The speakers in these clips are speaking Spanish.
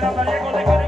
María con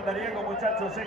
notaría con muchachos.